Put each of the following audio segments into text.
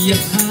Yeah.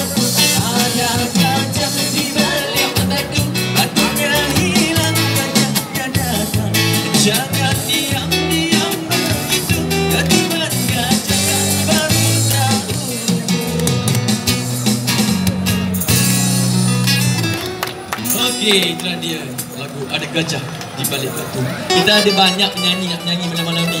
Okey, itulah dia lagu Ada Gajah di Balik Batu. Kita ada banyak penyanyi nak menyanyi malam-malam ni.